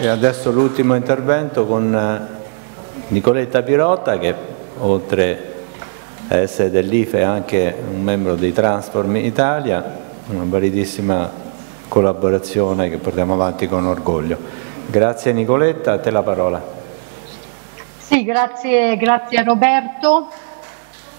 E adesso l'ultimo intervento con eh, Nicoletta Pirotta che oltre a essere dell'IFE è anche un membro di Transform Italia, una validissima collaborazione che portiamo avanti con orgoglio. Grazie Nicoletta, a te la parola. Sì, grazie, grazie a Roberto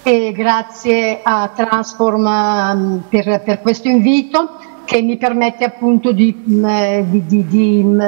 e grazie a Transform mm, per, per questo invito che mi permette appunto di, mm, eh, di, di, di mm,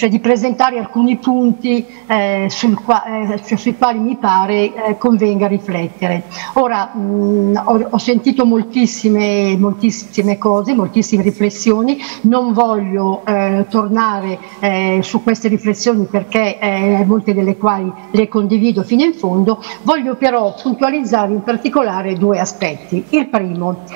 cioè di presentare alcuni punti eh, qua, eh, sui quali mi pare eh, convenga riflettere. Ora mh, ho, ho, sentito moltissime, moltissime, cose, moltissime riflessioni, non voglio eh, tornare eh, su queste riflessioni perché eh, molte delle quali le condivido fino in fondo, voglio però puntualizzare in particolare due aspetti. Il primo,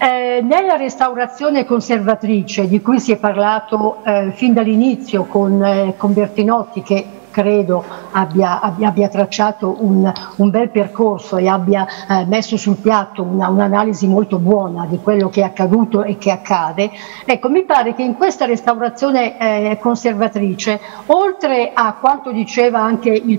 nella restaurazione conservatrice di cui si è parlato fin dall'inizio con, eh, con Bertinotti che credo abbia, abbia, abbia tracciato un, un, bel percorso e abbia eh, messo sul piatto una, un'analisi molto buona di quello che è accaduto e che accade, ecco, mi pare che in questa restaurazione eh, conservatrice, oltre a quanto diceva anche il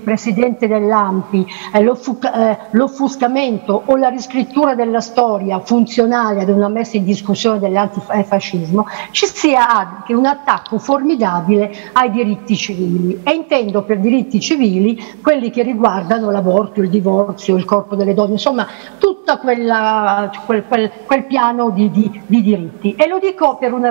Presidente dell'AMPI, eh, eh, l'offuscamento o la riscrittura della storia funzionale ad una messa in discussione dell'antifascismo, ci sia anche un attacco formidabile ai diritti civili. E intendo per diritti civili quelli che riguardano l'aborto, il divorzio, il corpo delle donne, insomma tutto quel, quel, quel, piano di, di, di, diritti. E lo dico per una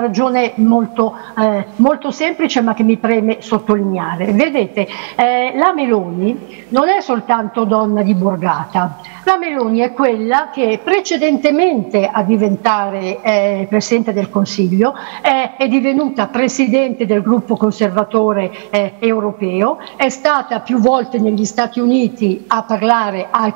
ragione molto, eh, molto semplice ma che mi preme sottolineare. Vedete, eh, la Meloni non è soltanto donna di borgata, la Meloni è quella che precedentemente a diventare eh, Presidente del Consiglio è, è, divenuta Presidente del gruppo conservatore eh, europeo, è stata più volte negli Stati Uniti a parlare ai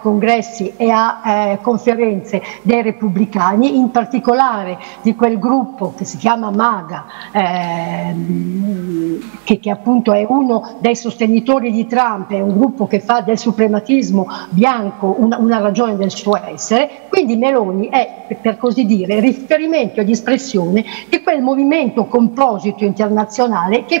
congressi e a eh, conferenze dei repubblicani, in particolare di quel gruppo che si chiama MAGA, ehm, che, che appunto è uno dei sostenitori di Trump, è un gruppo che fa del suprematismo bianco una, una ragione del suo essere, quindi Meloni è per così dire riferimento ed espressione di quel movimento composito internazionale che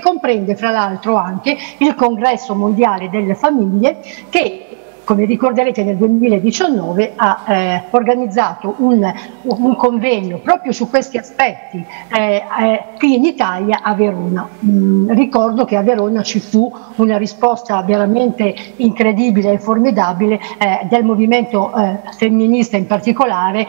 comprende fra l'altro anche il Congresso mondiale delle famiglie che come ricorderete nel 2019 ha eh, organizzato un, un, convegno proprio su questi aspetti eh, eh, qui in Italia a Verona. Mm, ricordo che a Verona ci fu una risposta veramente incredibile e formidabile eh, del movimento eh, femminista in particolare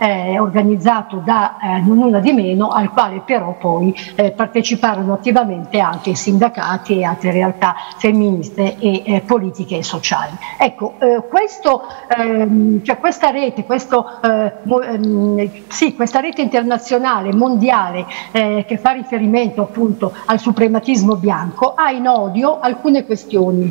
eh, organizzato da non una di meno al quale però poi parteciparono attivamente anche i sindacati e altre realtà femministe e politiche e sociali. Ecco, eh, questo, ehm, cioè questa, rete, questo, eh, ehm, sì, questa rete internazionale, mondiale, eh, che fa riferimento appunto al suprematismo bianco, ha in odio alcune questioni, il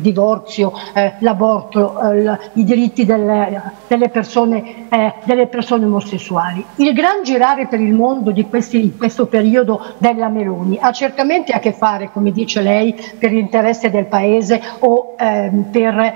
divorzio, eh, l'aborto, eh, i diritti delle, delle, persone, eh, delle, persone, omosessuali. Il gran girare per il mondo di questi, questo periodo della Meloni ha certamente a che fare, come dice lei, per l'interesse del Paese o ehm, per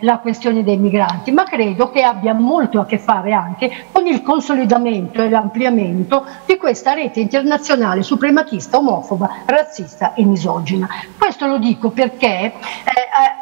la questione questione dei migranti, ma credo che abbia molto a che fare anche con il consolidamento e l'ampliamento di questa rete internazionale suprematista, omofoba, razzista e misogina. Questo lo dico perché eh,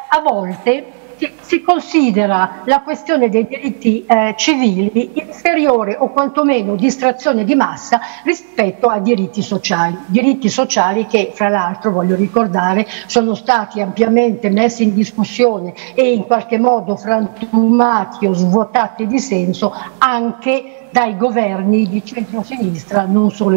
a volte si considera la questione dei diritti eh, civili inferiore o quantomeno distrazione di massa rispetto ai diritti sociali. Diritti sociali che, fra l'altro, voglio ricordare, sono stati ampiamente messi in discussione e in qualche modo frantumati o svuotati di senso anche dai governi di centro-sinistra, non solo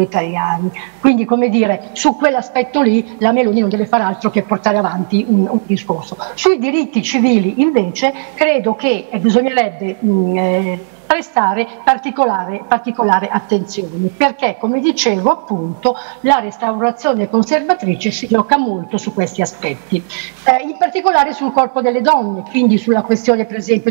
italiani. Quindi, come dire, su quell'aspetto lì la Meloni non deve fare altro che portare avanti un, un discorso. Sui diritti civili, invece, credo che bisognerebbe mh, eh, prestare particolare, particolare, attenzione perché come dicevo appunto la restaurazione conservatrice si gioca molto su questi aspetti. Eh, in particolare sul corpo delle donne quindi sulla questione per esempio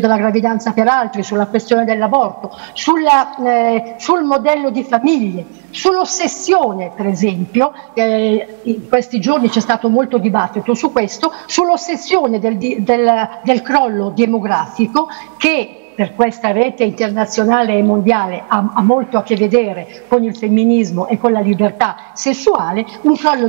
della gravidanza per altri sulla questione dell'aborto eh, sul modello di famiglie sull'ossessione per esempio eh, in questi giorni c'è stato molto dibattito su questo sull'ossessione del, del, del crollo demografico che per questa rete internazionale e mondiale ha, ha, molto a che vedere con il femminismo e con la libertà sessuale, un crollo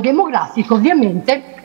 demografico ovviamente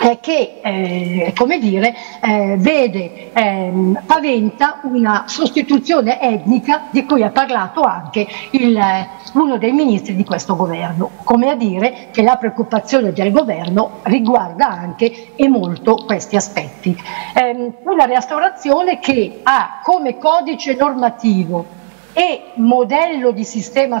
eh, che eh, come dire, eh, vede, ehm, paventa una sostituzione etnica di cui ha parlato anche il, eh, uno dei ministri di questo governo, come a dire che la preoccupazione del governo riguarda anche e molto questi aspetti. Ehm, una restaurazione che ha come codice normativo e modello di sistema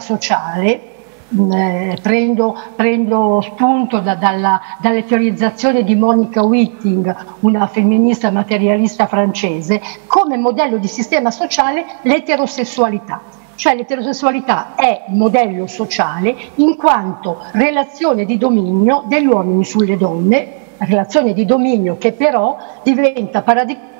sociale eh, prendo, prendo, spunto da, dalla, dalle teorizzazioni di Monica Witting, una femminista materialista francese, come modello di sistema sociale l'eterosessualità. Cioè l'eterosessualità è modello sociale in quanto relazione di dominio degli uomini sulle donne, relazione di dominio che però diventa paradigmatica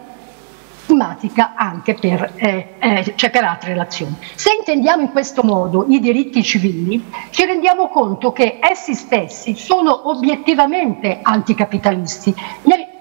tematica anche per, eh, eh, cioè per altre relazioni. Se intendiamo in questo modo i diritti civili, ci rendiamo conto che essi stessi sono obiettivamente anticapitalisti,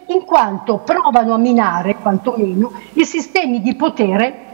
in quanto provano a minare, quantomeno, i sistemi di potere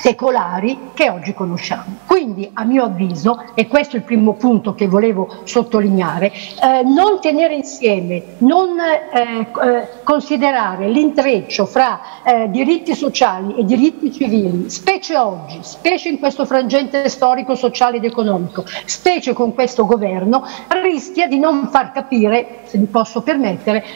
secolari che oggi conosciamo. Quindi, a mio avviso, e questo è il primo punto che volevo sottolineare, eh, non tenere insieme, non eh, eh, considerare l'intreccio fra eh, diritti sociali e diritti civili, specie oggi, specie in questo frangente storico, sociale ed economico, specie con questo governo, rischia di non far capire, se mi posso permettere,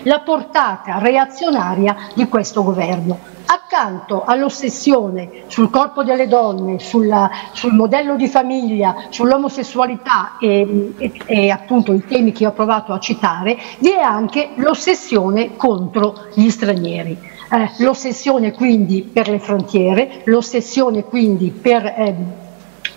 la portata reazionaria di questo governo accanto all'ossessione sul corpo delle donne, sulla, sul modello di famiglia, sull'omosessualità e, e, e, appunto i temi che ho provato a citare, vi è anche l'ossessione contro gli stranieri. Eh, l'ossessione quindi per le frontiere, l'ossessione quindi per... Eh,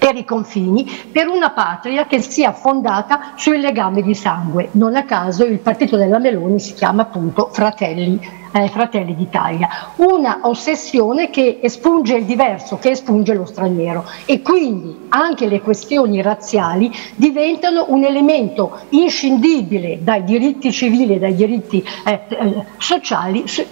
per i confini, per una patria che sia fondata sui legami di sangue. Non a caso il partito della Meloni si chiama appunto Fratelli eh, Fratelli d'Italia, una ossessione che espunge il diverso, che espunge lo straniero e quindi anche le questioni razziali diventano un elemento inscindibile dai diritti civili e dai diritti eh, eh, sociali su,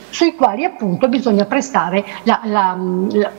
sui quali appunto bisogna prestare la, la, la,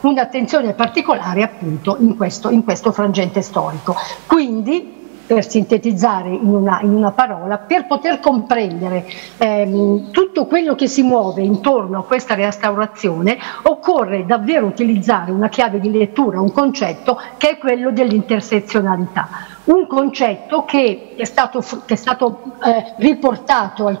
un'attenzione particolare appunto in questo, in questo frangente storico. Quindi per sintetizzare in una, in una, parola, per poter comprendere ehm, tutto quello che si muove intorno a questa restaurazione, occorre davvero utilizzare una chiave di lettura, un concetto che è quello dell'intersezionalità un concetto che è stato, che è stato eh, riportato al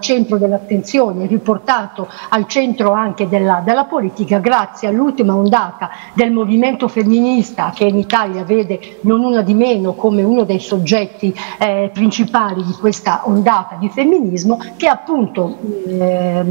centro dell'attenzione, riportato al centro anche della, della politica grazie all'ultima ondata del movimento femminista che in Italia vede non una di meno come uno dei soggetti eh, principali di questa ondata di femminismo che ha appunto eh,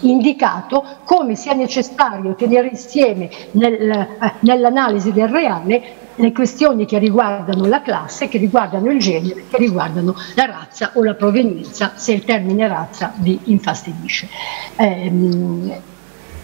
indicato come sia necessario tenere insieme nel, eh, nell'analisi del reale le questioni che riguardano la classe, che riguardano il genere, che riguardano la razza o la provenienza, se il termine razza vi infastidisce. Eh,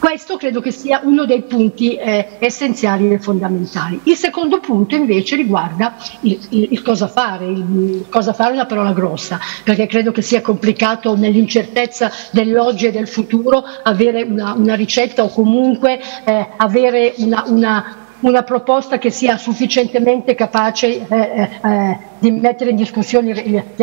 questo credo che sia uno dei punti eh, essenziali e fondamentali. Il secondo punto invece riguarda il, il, il cosa fare, il, cosa fare è una parola grossa, perché credo che sia complicato nell'incertezza dell'oggi e del futuro avere una, una ricetta o comunque eh, avere una, una una proposta che sia sufficientemente capace eh, eh, eh, di mettere in discussione gli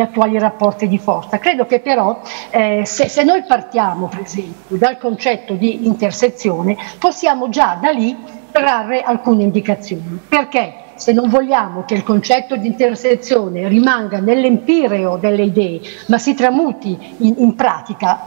attuali rapporti di forza. Credo che però eh, se, se, noi partiamo per esempio dal concetto di intersezione possiamo già da lì trarre alcune indicazioni. Perché? Se non vogliamo che il concetto di intersezione rimanga nell'empireo delle idee, ma si tramuti in, in pratica,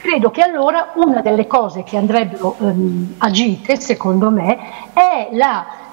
credo che allora una delle cose che andrebbero ehm, agite, secondo me, è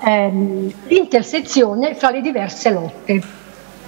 ehm, l'intersezione fra le diverse lotte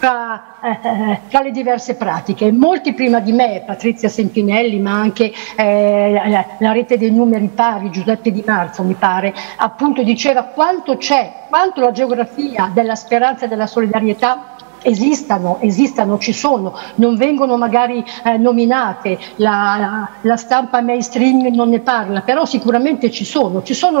fra, eh, tra le diverse pratiche. Molti prima di me, Patrizia Sentinelli, ma anche eh, la rete dei numeri pari, Giuseppe Di Marzo mi pare, appunto diceva quanto c'è, quanto la geografia della speranza e della solidarietà esistano, esistano, ci sono, non vengono magari eh, nominate, la, la, stampa mainstream non ne parla, però sicuramente ci sono, ci sono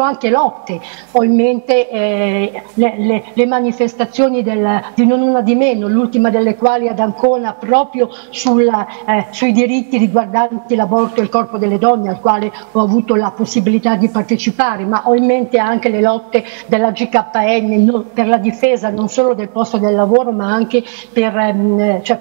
anche lotte, ho in mente eh, le, le, le, manifestazioni del, di non una di meno, l'ultima delle quali ad Ancona proprio sulla, eh, sui diritti riguardanti l'aborto e il corpo delle donne al quale ho avuto la possibilità di partecipare, ma ho in mente anche le lotte della GKN per la difesa non solo del posto del lavoro ma anche anche per... Ehm, cioè,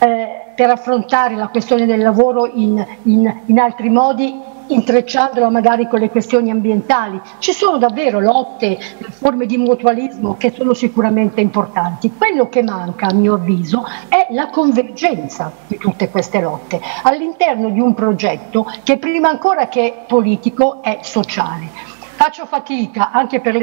eh, per affrontare la questione del lavoro in, in, in altri modi intrecciandola magari con le questioni ambientali. Ci sono davvero lotte, forme di mutualismo che sono sicuramente importanti. Quello che manca, a mio avviso, è la convergenza di tutte queste lotte all'interno di un progetto che prima ancora che politico è sociale. Faccio fatica anche per le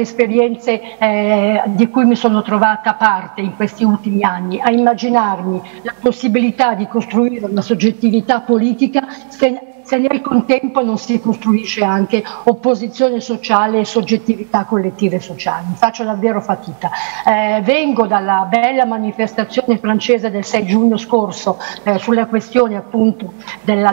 esperienze eh, di cui mi sono trovata parte in questi ultimi anni a immaginarmi la possibilità di costruire una soggettività politica se se nel contempo non si costruisce anche opposizione sociale e soggettività collettive sociali. Faccio davvero fatica. Eh, vengo dalla bella manifestazione francese del 6 giugno scorso eh, sulla questione appunto della,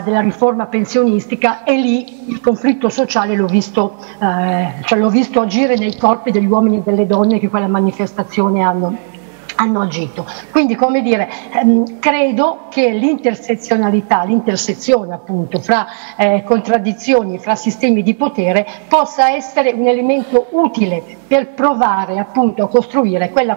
della, riforma pensionistica e lì il conflitto sociale l'ho visto, eh, cioè visto agire nei corpi degli uomini e delle donne che quella manifestazione hanno hanno agito. Quindi, come dire, ehm, credo che l'intersezionalità, l'intersezione appunto fra eh, contraddizioni, fra sistemi di potere possa essere un elemento utile per provare appunto a costruire quella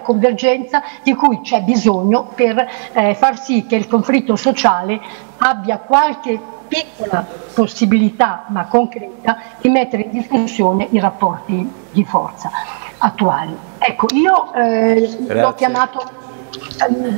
convergenza di cui c'è bisogno per eh, far sì che il conflitto sociale abbia qualche piccola possibilità, ma concreta, di mettere in discussione i rapporti di forza attuali. Ecco, io eh, l'ho chiamato,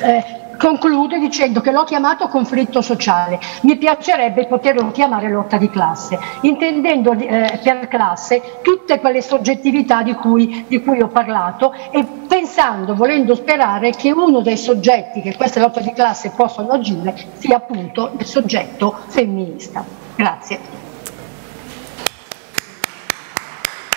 eh, concludo dicendo che l'ho chiamato conflitto sociale, mi piacerebbe poterlo chiamare lotta di classe, intendendo eh, per classe tutte quelle soggettività di cui, di cui ho parlato e pensando, volendo sperare che uno dei soggetti che queste lotte di classe possono agire sia appunto il soggetto femminista. Grazie.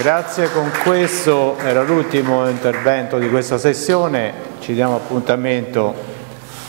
Grazie, con questo era l'ultimo intervento di questa sessione, ci diamo appuntamento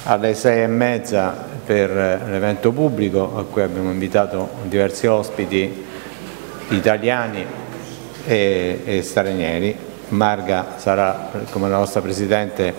alle sei e mezza per l'evento pubblico a cui abbiamo invitato diversi ospiti italiani e, e stranieri. Marga sarà come la nostra Presidente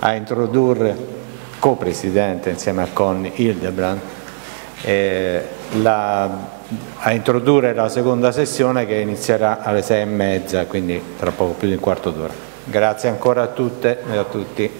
a introdurre, co-Presidente insieme a Conny Hildebrand, eh, la a introdurre la seconda sessione che inizierà alle sei e mezza, quindi tra poco più di un quarto d'ora. Grazie ancora a tutte e a tutti.